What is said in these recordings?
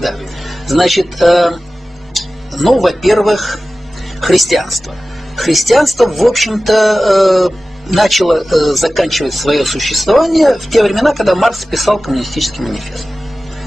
Да. Значит, э, ну, во-первых, христианство. Христианство, в общем-то, э, начало э, заканчивать свое существование в те времена, когда Маркс писал коммунистический манифест.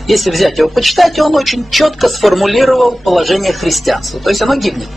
Если взять его почитать, он очень четко сформулировал положение христианства. То есть оно гибнет.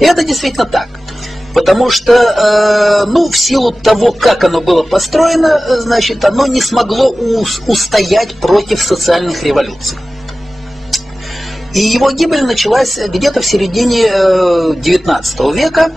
И это действительно так. Потому что, э, ну, в силу того, как оно было построено, э, значит, оно не смогло устоять против социальных революций. И его гибель началась где-то в середине XIX э, века,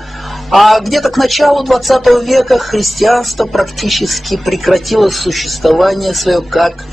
а где-то к началу 20 века христианство практически прекратило существование свое как,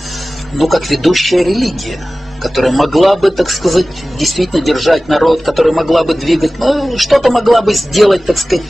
ну, как ведущая религия которая могла бы, так сказать, действительно держать народ, которая могла бы двигать, ну, что-то могла бы сделать, так сказать,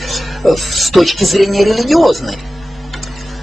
с точки зрения религиозной.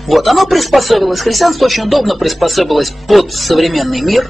Вот, оно приспособилось, христианство очень удобно приспособилось под современный мир.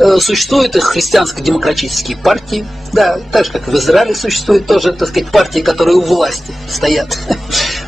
Э, существуют христианско-демократические партии, да, так же, как в Израиле существуют тоже, так сказать, партии, которые у власти стоят.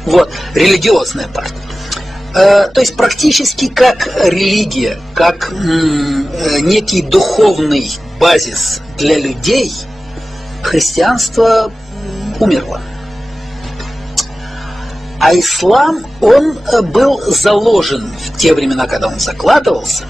Вот, религиозная партия. Э, то есть практически как религия, как э, некий духовный базис для людей, христианство умерло. А ислам, он был заложен в те времена, когда он закладывался,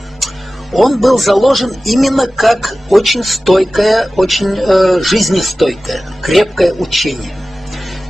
он был заложен именно как очень стойкое, очень э, жизнестойкое, крепкое учение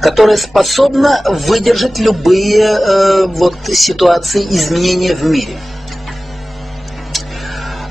которая способна выдержать любые э, вот, ситуации изменения в мире.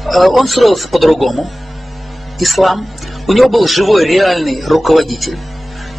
Э, он строился по-другому, ислам. У него был живой, реальный руководитель,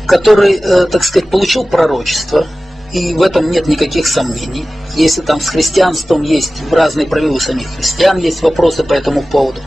который, э, так сказать, получил пророчество, и в этом нет никаких сомнений. Если там с христианством есть разные правила самих христиан, есть вопросы по этому поводу,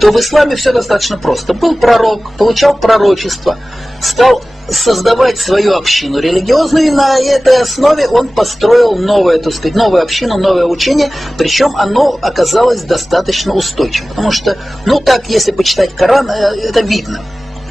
то в исламе все достаточно просто. Был пророк, получал пророчество, стал создавать свою общину религиозную, и на этой основе он построил новое, так сказать, новую общину, новое учение, причем оно оказалось достаточно устойчивым. Потому что, ну так, если почитать Коран, э, это видно.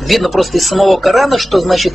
Видно просто из самого Корана, что значит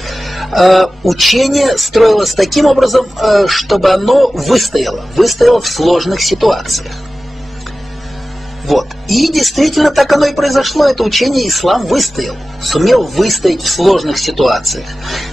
э, учение строилось таким образом, э, чтобы оно выстояло, выстояло в сложных ситуациях. Вот. И действительно так оно и произошло. Это учение ислам выстоял. Сумел выстоять в сложных ситуациях.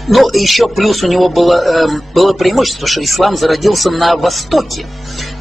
Но еще плюс у него было, э, было преимущество, что ислам зародился на Востоке.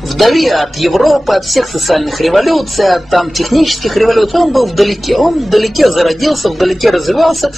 Вдали от Европы, от всех социальных революций, от там, технических революций, он был вдалеке. Он вдалеке зародился, вдалеке развивался.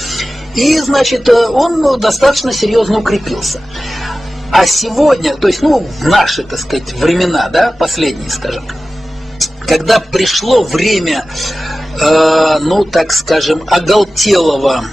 И, значит, э, он ну, достаточно серьезно укрепился. А сегодня, то есть, ну, в наши, так сказать, времена, да, последние, скажем, когда пришло время, э, ну, так скажем, оголтелого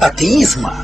атеизма,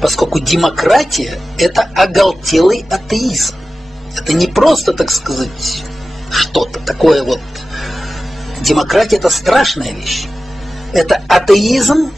поскольку демократия – это оголтелый атеизм. Это не просто, так сказать, что-то такое вот. Демократия – это страшная вещь. Это атеизм,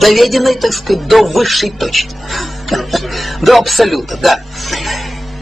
доведенный, так сказать, до высшей точки. До абсолюта, да.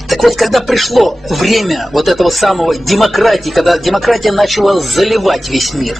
Так вот, когда пришло время вот этого самого демократии, когда демократия начала заливать весь мир,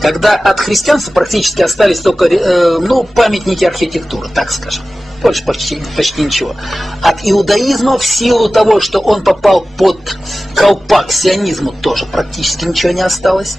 когда от христианства практически остались только э, ну, памятники архитектуры, так скажем, больше почти, почти ничего. От иудаизма в силу того, что он попал под колпак сионизму, тоже практически ничего не осталось.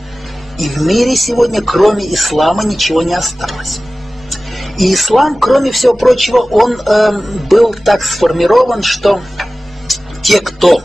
И в мире сегодня, кроме ислама, ничего не осталось. И ислам, кроме всего прочего, он э, был так сформирован, что те, кто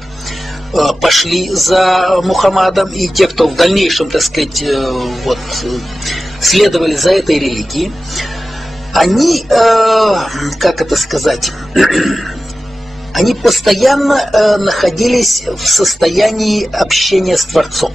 э, пошли за Мухаммадом, и те, кто в дальнейшем, так сказать, э, вот, следовали за этой религией, они, э, как это сказать, они постоянно находились в состоянии общения с Творцом.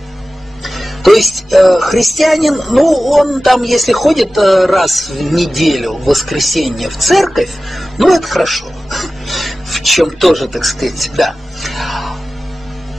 То есть э, христианин, ну, он там, если ходит раз в неделю, в воскресенье в церковь, ну, это хорошо в чем тоже, так сказать, да.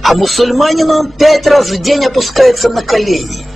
А мусульманин, он пять раз в день опускается на колени.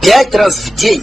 Пять раз в день.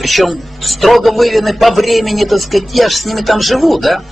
Причем строго выверены по времени, так сказать, я же с ними там живу, да.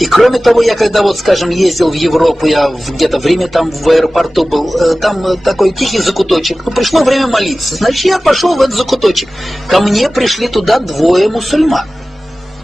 И кроме того, я когда вот, скажем, ездил в Европу, я где-то в Риме там в аэропорту был, э, там такой тихий закуточек. Ну, пришло время молиться. Значит, я пошел в этот закуточек. Ко мне пришли туда двое мусульман.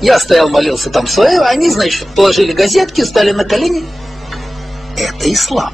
Я стоял, молился там свое, они, значит, положили газетки, стали на колени. Это ислам.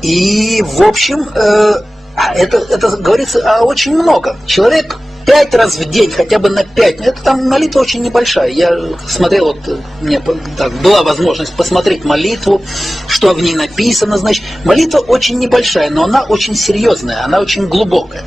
И, в общем, э, А это, это говорится о очень много. Человек пять раз в день, хотя бы на пять. Это там молитва очень небольшая. Я смотрел, вот мне так, была возможность посмотреть молитву, что в ней написано. Значит, молитва очень небольшая, но она очень серьезная, она очень глубокая.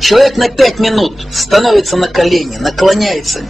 Человек на пять минут становится на колени, наклоняется,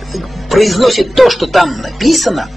произносит то, что там написано,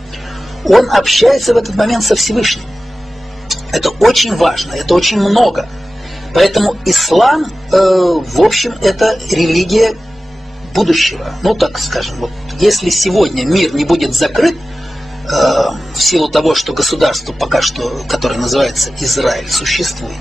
он общается в этот момент со Всевышним. Это очень важно, это очень много. Поэтому ислам, э, в общем, это религия будущего. Ну, так скажем, вот если сегодня мир не будет закрыт, э, в силу того, что государство пока что, которое называется Израиль, существует,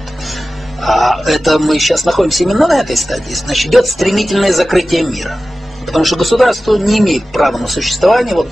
а это мы сейчас находимся именно на этой стадии, значит, идет стремительное закрытие мира. Потому что государство не имеет права на существование. Вот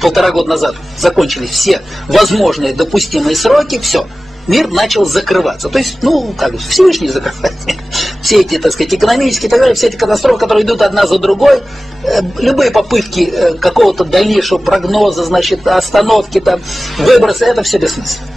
полтора года назад закончились все возможные допустимые сроки, все, мир начал закрываться. То есть, ну, как Всевышний закрывает все эти, так сказать, экономические и так далее, все эти катастрофы, которые идут одна за другой, э, любые попытки э, какого-то дальнейшего прогноза, значит, остановки, там, выбросы, это все бессмысленно.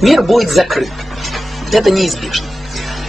Мир будет закрыт. Это неизбежно.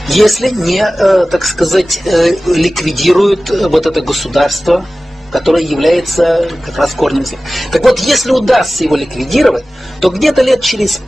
Если не, э, так сказать, ликвидируют вот это государство, которое является как раз корнем зла. Так вот, если удастся его ликвидировать, то где-то лет через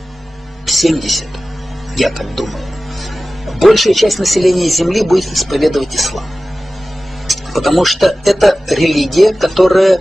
70, я так думаю, большая часть населения Земли будет исповедовать ислам. Потому что это религия, которая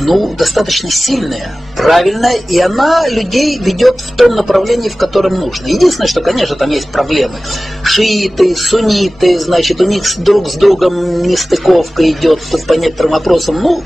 ну, достаточно сильная, правильная, и она людей ведет в том направлении, в котором нужно. Единственное, что, конечно, там есть проблемы. Шииты, сунниты, значит, у них друг с другом нестыковка идет по некоторым вопросам. Ну,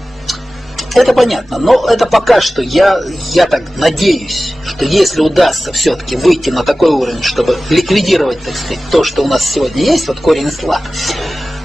это понятно, но это пока что. Я, я так надеюсь, что если удастся все-таки выйти на такой уровень, чтобы ликвидировать, так сказать, то, что у нас сегодня есть, вот корень зла,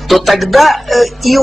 то тогда э, и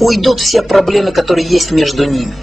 уйдут все проблемы, которые есть между ними.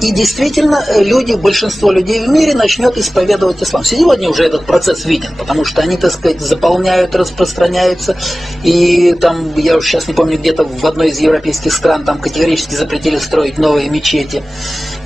И действительно, э, люди, большинство людей в мире начнет исповедовать ислам. Сегодня уже этот процесс виден, потому что они, так сказать, заполняют, распространяются. И там, я уже сейчас не помню, где-то в одной из европейских стран там категорически запретили строить новые мечети.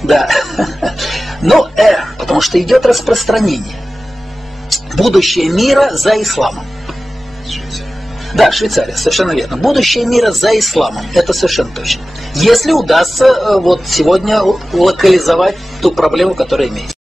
Да. Но, э, потому что идет распространение. Будущее мира за исламом. Да, Швейцария, совершенно верно. Будущее мира за исламом, это совершенно точно. Если удастся э, вот сегодня локализовать ту проблему, которая имеется.